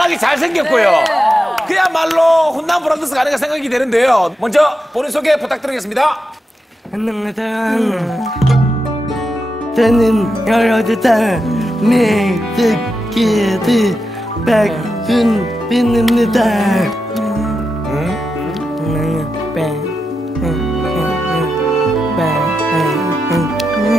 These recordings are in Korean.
참 훈훈하게 잘생겼고요. 그야말로 훈남 브라더스가 아닌가 생각이 되는데요. 먼저 본인 소개 부탁드리겠습니다. 안녕하세요. 저는 열여덟 살 미스키드 박준빈입니다. 어,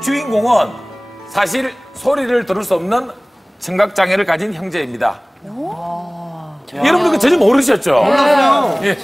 주인공은 사실 소리를 들을 수 없는 청각 장애를 가진 형제입니다. 여러분들 그 전혀 모르셨죠? 예.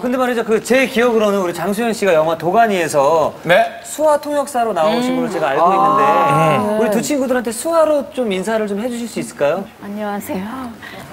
근데 말이죠, 그 제 기억으로는 우리 장수현 씨가 영화 도가니에서 네. 수화 통역사로 나오신 걸로 제가 알고 있는데 우리 두 친구들한테 수화로 좀 인사를 좀 해주실 수 있을까요? 안녕하세요.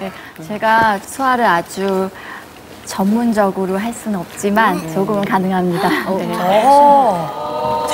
네, 제가 수화를 아주 전문적으로 할 수는 없지만 조금은 가능합니다. 네.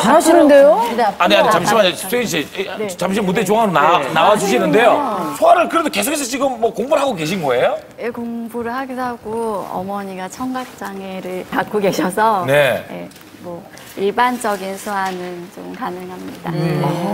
잘하시는데요? 아니, 아니, 잠시만요. 수현 씨. 예, 잠시 무대 중앙으로 나, 나와 주시는데요. 소화를 그래도 계속해서 지금 뭐 공부를 하고 계신 거예요? 예, 공부를 하기도 하고 어머니가 청각 장애를 갖고 계셔서 네. 예, 뭐 일반적인 수화는 좀 가능합니다.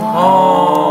어,